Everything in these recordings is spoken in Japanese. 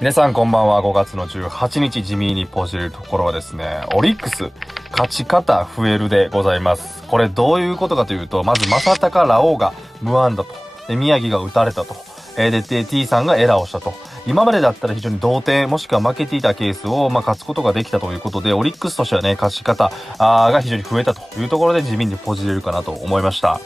皆さんこんばんは。5月の18日地味にポジるところはですね、オリックス、勝ち方増えるでございます。これどういうことかというと、まず正隆ラオウが無安打と、で、宮城が打たれたと、えー、で、T さんがエラーをしたと。今までだったら非常に同点、もしくは負けていたケースを、まあ、勝つことができたということで、オリックスとしてはね、勝ち方あが非常に増えたというところで地味にポジれるかなと思いました。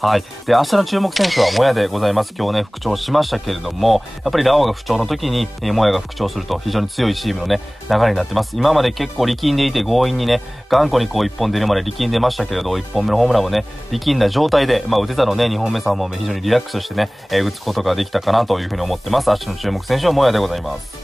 はい。で、明日の注目選手はもやでございます。今日ね、復調しましたけれども、やっぱりラオウが不調の時に、えー、もやが復調すると非常に強いチームのね、流れになってます。今まで結構力んでいて強引にね、頑固にこう1本出るまで力んでましたけれど、1本目のホームランもね、力んだ状態で、まあ打てたのね、2本目3本目非常にリラックスしてね、えー、打つことができたかなというふうに思ってます。明日の注目選手はもやでございます。